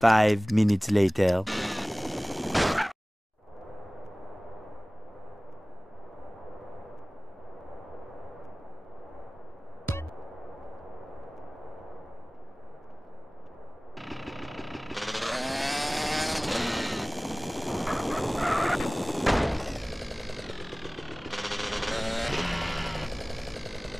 Five minutes later.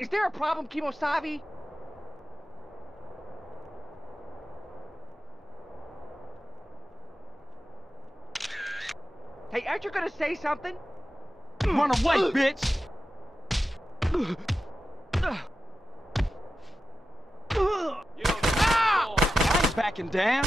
Is there a problem, Kimosabi? Hey, aren't you gonna say something? Run away, bitch! Ah! I ain't backing down.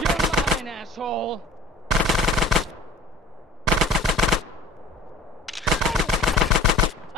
You're mine, asshole!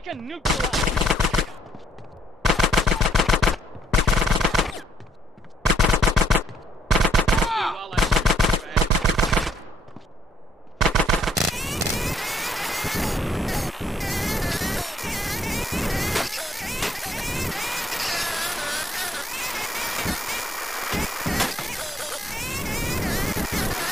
I can neutralize